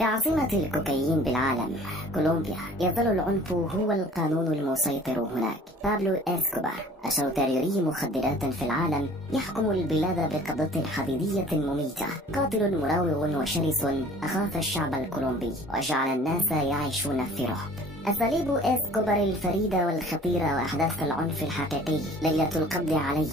في عاصمة الكوكايين بالعالم كولومبيا يظل العنف هو القانون المسيطر هناك. بابلو إسكوبار أشهر تاجري مخدرات في العالم يحكم البلاد بقبضة حديدية مميتة. قاتل مراوغ وشرس أخاف الشعب الكولومبي وجعل الناس يعيشون في رعب. أساليب إسكوبار الفريدة والخطيرة وأحداث العنف الحقيقي ليلة القبض عليه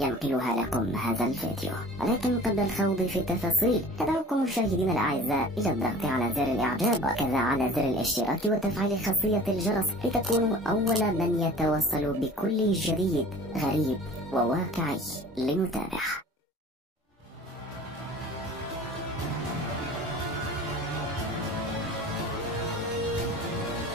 ينقلها لكم هذا الفيديو. ولكن قبل الخوض في التفاصيل أدعوكم مشاهدينا الأعزاء إلى الضغط على زر الإعجاب وكذا على زر الاشتراك وتفعيل خاصية الجرس لتكونوا أول من يتوصل بكل جديد غريب وواقعي لنتابع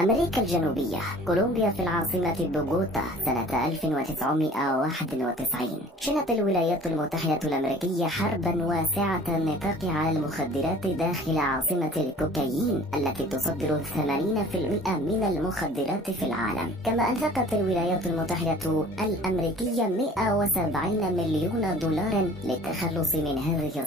أمريكا الجنوبية كولومبيا في العاصمة بوغوتا سنة 1991 شنت الولايات المتحدة الأمريكية حربا واسعة النطاق على المخدرات داخل عاصمة الكوكايين التي تصدر 80% من المخدرات في العالم. كما أنفقت الولايات المتحدة الأمريكية 170 مليون دولار للتخلص من هذه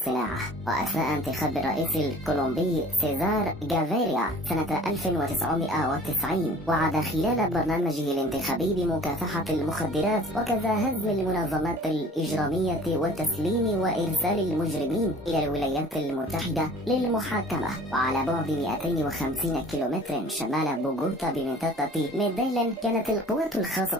الصناعة. وأثناء انتخاب الرئيس الكولومبي سيزار جافيريا سنة 1990 1990 وعد خلال برنامجه الانتخابي بمكافحة المخدرات وكذا هزم المنظمات الإجرامية وتسليم وإرسال المجرمين إلى الولايات المتحدة للمحاكمة. وعلى بعد 250 كيلومتر شمال بوغوتا بمنطقة ميديلين كانت القوات الخاصة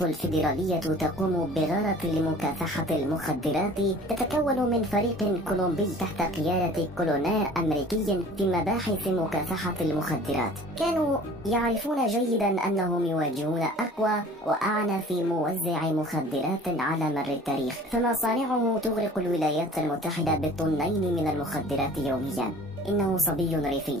الفيدرالية تقوم بغارة لمكافحة المخدرات تتكون من فريق كولومبي تحت قيادة كولونيل أمريكي في مباحث مكافحة المخدرات. كانوا يعرفون يعرفون جيدا أنهم يواجهون أقوى وأعنف موزع مخدرات على مر التاريخ فمصانعه تغرق الولايات المتحدة بطنين من المخدرات يوميا. إنه صبي ريفي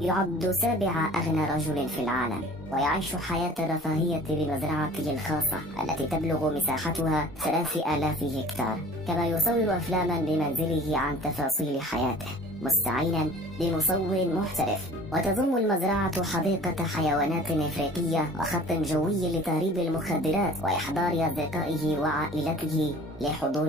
يعد سابع أغنى رجل في العالم ويعيش حياة الرفاهية بمزرعته الخاصة التي تبلغ مساحتها 3000 هكتار. كما يصور أفلاما بمنزله عن تفاصيل حياته. مستعينا بمصور محترف. وتضم المزرعة حديقة حيوانات إفريقية وخط جوي لتهريب المخدرات وإحضار أصدقائه وعائلته لحضور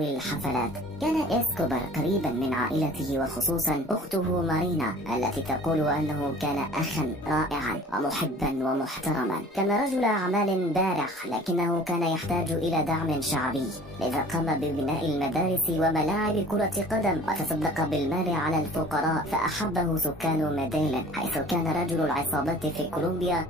الحفلات. كان إسكوبار قريبا من عائلته وخصوصا أخته مارينا التي تقول أنه كان أخا رائعا ومحبا ومحترما. كان رجل أعمال بارع لكنه كان يحتاج إلى دعم شعبي. لذا قام ببناء المدارس وملاعب كرة قدم وتصدق بالمال على الفقراء فأحبه سكان ميديلين حيث كان رجل العصابات في كولومبيا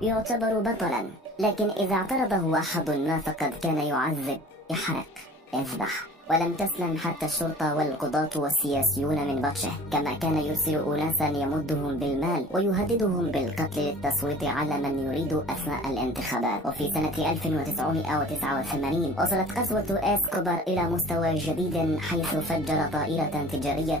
يعتبر بطلا. لكن إذا اعترضه أحد ما فقد كان يعذب يحرق يذبح. ولم تسلم حتى الشرطة والقضاة والسياسيون من بطشه كما كان يرسل أناسا يمدهم بالمال ويهددهم بالقتل للتصويت على من يريد أثناء الانتخابات. وفي سنة 1989 وصلت قسوة إسكوبر إلى مستوى جديد حيث فجر طائرة تجارية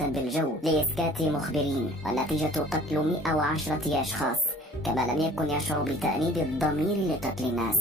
بالجو لإسكات مخبرين. والنتيجة قتل 110 أشخاص كما لم يكن يشعر بتأنيب الضمير لقتل الناس.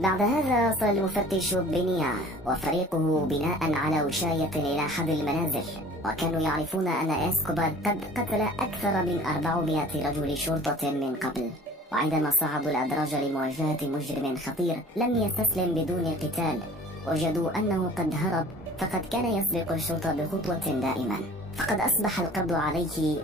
بعد هذا وصل المفتش بنيا وفريقه بناء على وشاية إلى أحد المنازل. وكانوا يعرفون أن إسكوبار قد قتل أكثر من 400 رجل شرطة من قبل. وعندما صعدوا الأدراج لمواجهة مجرم خطير لم يستسلم بدون قتال. وجدوا أنه قد هرب فقد كان يسبق الشرطة بخطوة دائما. فقد أصبح القبض عليه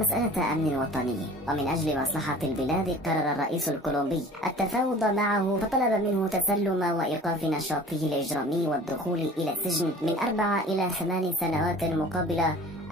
مسألة أمن وطني. ومن أجل مصلحة البلاد قرر الرئيس الكولومبي التفاوض معه فطلب منه تسليم وإيقاف نشاطه الإجرامي والدخول إلى السجن من أربع إلى ثمان سنوات مقابل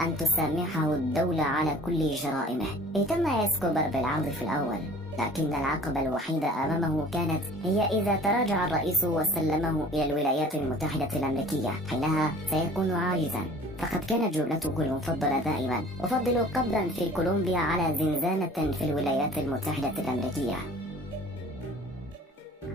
أن تسامحه الدولة على كل جرائمه. اهتم إسكوبر بالعرض في الأول. لكن العقبة الوحيدة أمامه كانت هي إذا تراجع الرئيس وسلمه إلى الولايات المتحدة الأمريكية حينها سيكون عاجزا. فقد كانت جملته المفضلة دائما. أفضل قبرا في كولومبيا على زنزانة في الولايات المتحدة الأمريكية.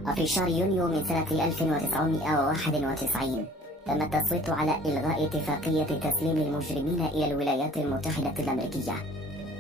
وفي شهر يونيو من سنة 1991 تم التصويت على إلغاء اتفاقية تسليم المجرمين إلى الولايات المتحدة الأمريكية.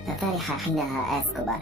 ففرح حينها أسكوبر.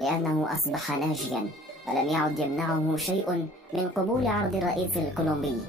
لأنه أصبح ناجيا ولم يعد يمنعه شيء من قبول عرض الرئيس الكولومبي.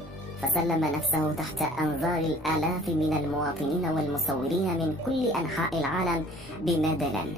فسلم نفسه تحت أنظار الآلاف من المواطنين والمصورين من كل أنحاء العالم بميدلين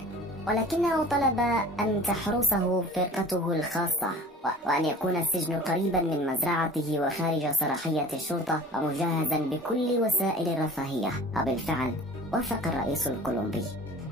ولكنه طلب أن تحرسه فرقته الخاصة وأن يكون السجن قريبا من مزرعته وخارج صلاحية الشرطة ومجهزا بكل وسائل الرفاهية. وبالفعل وافق الرئيس الكولومبي.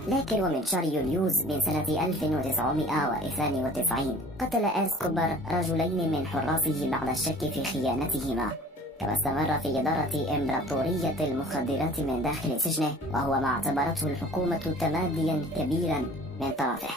لكن ومن شهر يوليوز من سنة 1992 قتل اسكوبار رجلين من حراسه بعد الشك في خيانتهما. كما استمر في إدارة إمبراطورية المخدرات من داخل سجنه وهو ما اعتبرته الحكومة تماديا كبيرا من طرفه.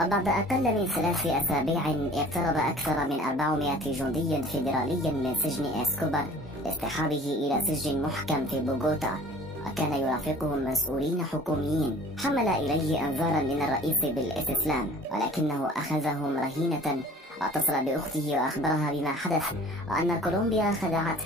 وبعد أقل من ثلاث أسابيع اقترب أكثر من 400 جندي فيدرالي من سجن اسكوبار لاصطحابه إلى سجن محكم في بوغوتا. وكان يرافقهم مسؤولين حكوميين. حمل إليه إنذارا من الرئيس بالاستسلام ولكنه أخذهم رهينة. واتصل بأخته وأخبرها بما حدث وأن كولومبيا خدعته.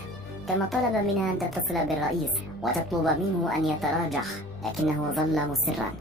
كما طلب منها أن تتصل بالرئيس وتطلب منه أن يتراجع لكنه ظل مصرا.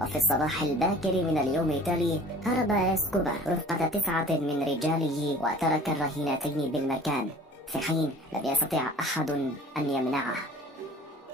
وفي الصباح الباكر من اليوم التالي هرب اسكوبار رفقة تسعة من رجاله وترك الرهينتين بالمكان. في حين لم يستطع أحد أن يمنعه.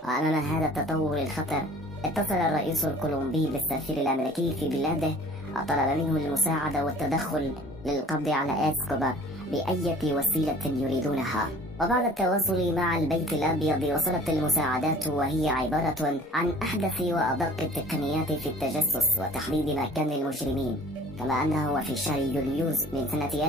وأمام هذا التطور الخطر. اتصل الرئيس الكولومبي بالسفير الأمريكي في بلاده وطلب منه المساعدة والتدخل للقبض على إسكوبار بأية وسيلة يريدونها. وبعد التواصل مع البيت الأبيض وصلت المساعدات وهي عبارة عن أحدث وأدق التقنيات في التجسس وتحديد مكان المجرمين. كما أنه في شهر يوليوز من سنة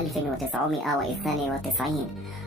1992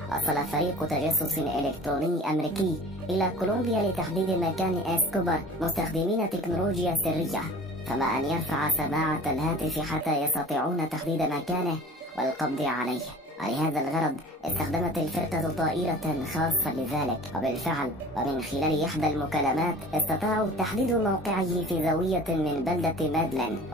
وصل فريق تجسس إلكتروني أمريكي إلى كولومبيا لتحديد مكان إسكوبر مستخدمين تكنولوجيا سرية. كما أن يرفع سماعة الهاتف حتى يستطيعون تحديد مكانه والقبض عليه. ولهذا الغرض؟ استخدمت الفرقة طائرة خاصة لذلك. وبالفعل ومن خلال إحدى المكالمات استطاعوا تحديد موقعه في زاوية من بلدة مادلين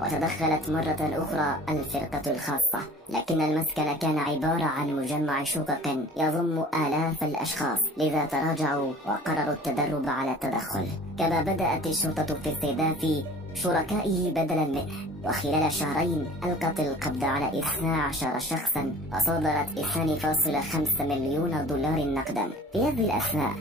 وتدخلت مرة أخرى الفرقة الخاصة. لكن المسكن كان عبارة عن مجمع شقق يضم آلاف الأشخاص لذا تراجعوا وقرروا التدرب على التدخل. كما بدأت الشرطة في استهداف شركائه بدلا منه وخلال شهرين ألقت القبض على 12 شخصا وصدرت 2.5 مليون دولار نقدا. في هذه الأثناء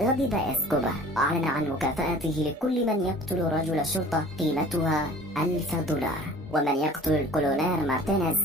غضب إسكوبا وأعلن عن مكافأته لكل من يقتل رجل شرطة قيمتها ألف دولار. ومن يقتل الكولونيل مارتينيز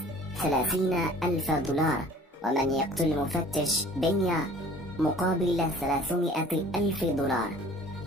ثلاثين ألف دولار. ومن يقتل مفتش بينيا مقابل ثلاثمائة ألف دولار.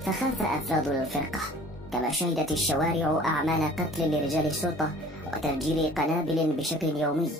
فخاف أفراد الفرقة. كما شهدت الشوارع أعمال قتل لرجال الشرطة وتفجير قنابل بشكل يومي.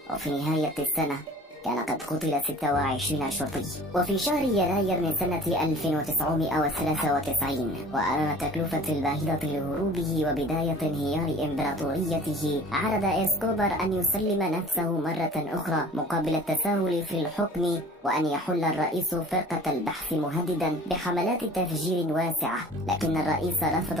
وفي نهاية السنة كان قد قتل 26 شرطي. وفي شهر يناير من سنة 1993 وأمام التكلفة الباهظة لهروبه وبداية انهيار إمبراطوريته عرض إسكوبر أن يسلم نفسه مرة أخرى مقابل التساهل في الحكم وأن يحل الرئيس فرقة البحث مهددا بحملات تفجير واسعة. لكن الرئيس رفض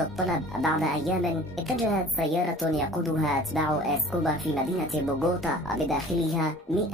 الطلب بعد أيام اتجهت سيارة يقودها أتباع إسكوبر في مدينة بوغوتا وبداخلها 100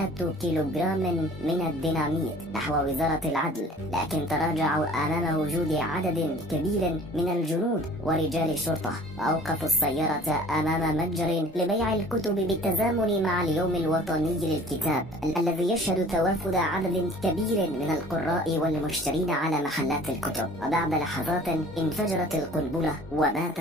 كيلوغرام من الديناميت نحو وزارة العدل لكن تراجعوا أمام وجود عدد كبير من الجنود ورجال الشرطة وأوقفوا السيارة أمام متجر لبيع الكتب بالتزامن مع اليوم الوطني للكتاب الذي يشهد توافد عدد كبير من القراء والمشترين على محلات الكتب. وبعد لحظات انفجرت القنبلة ومات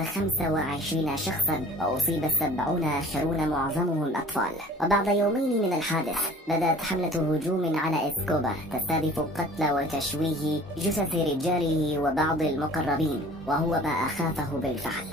25 شخصا وأصيب 70 آخرون معظمهم أطفال. وبعد يومين من الحادث بدأت حملة هجوم على إسكوبر تستهدف قتل وتشويه جثث رجاله وبعض المقربين وهو ما أخافه بالفعل.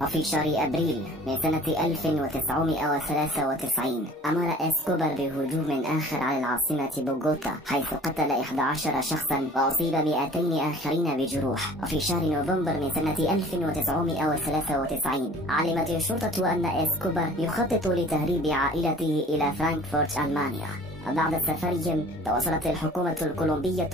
وفي شهر أبريل من سنة 1993 أمر إسكوبر بهجوم آخر على العاصمة بوغوتا حيث قتل 11 شخصا وأصيب 200 آخرين بجروح. وفي شهر نوفمبر من سنة 1993 علمت الشرطة أن إسكوبر يخطط لتهريب عائلته إلى فرانكفورت ألمانيا. وبعد سفرهم تواصلت الحكومة الكولومبية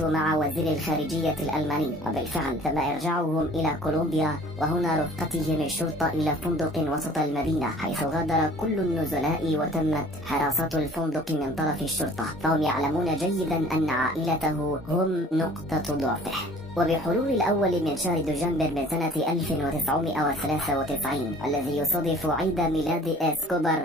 مع وزير الخارجية الألماني وبالفعل تم إرجاعهم إلى كولومبيا وهنا رفقتهم الشرطة إلى فندق وسط المدينة حيث غادر كل النزلاء وتمت حراسة الفندق من طرف الشرطة. فهم يعلمون جيدا أن عائلته هم نقطة ضعفه. وبحلول الأول من شهر دجنبر من سنة 1993 الذي يصادف عيد ميلاد إسكوبر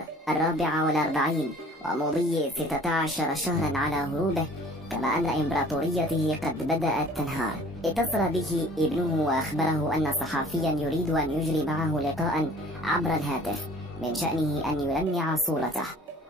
الرابع والأربعين ومضي 16 شهرا على هروبه كما أن إمبراطوريته قد بدأت تنهار. اتصل به ابنه وأخبره أن صحفيا يريد أن يجري معه لقاء عبر الهاتف من شأنه أن يلمع صورته.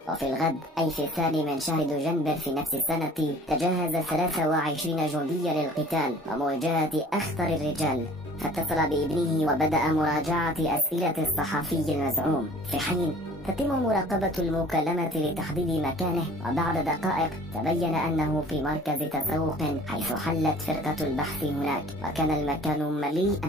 وفي الغد أي في الثاني من شهر دجنبر في نفس السنة تجهز 23 جنديا للقتال ومواجهة أخطر الرجال. فاتصل بابنه وبدأ مراجعة أسئلة الصحفي المزعوم. في حين تتم مراقبة المكالمة لتحديد مكانه وبعد دقائق تبين أنه في مركز تسوق حيث حلت فرقة البحث هناك وكان المكان مليئا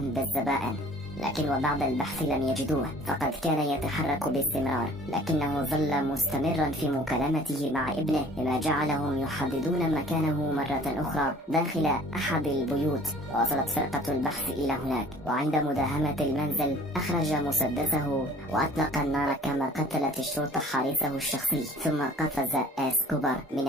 بالزبائن. لكن وبعد البحث لم يجدوه فقد كان يتحرك باستمرار لكنه ظل مستمرا في مكالمته مع ابنه لما جعلهم يحددون مكانه مرة أخرى داخل أحد البيوت. وصلت فرقة البحث إلى هناك وعند مداهمة المنزل أخرج مسدسه وأطلق النار كما قتلت الشرطة حارسه الشخصي. ثم قفز إسكوبر من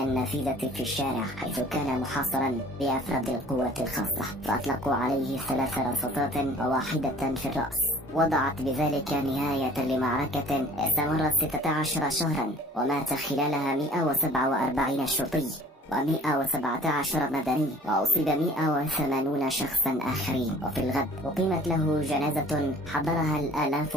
النافذة في الشارع حيث كان محاصرا بأفراد القوة الخاصة فأطلقوا عليه ثلاث رصاصات وواحدة في الرأس وضعت بذلك نهاية لمعركة استمرت 16 شهرا ومات خلالها 147 شرطي و117 مدني وأصيب 180 شخصا آخرين. وفي الغد أقيمت له جنازة حضرها الآلاف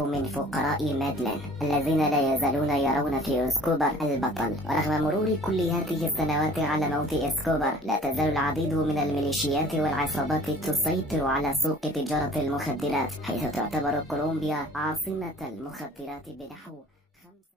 من فقراء ميدلين الذين لا يزالون يرون في إسكوبر البطل. ورغم مرور كل هذه السنوات على موت إسكوبر لا تزال العديد من الميليشيات والعصابات تسيطر على سوق تجارة المخدرات حيث تعتبر كولومبيا عاصمة المخدرات بنحو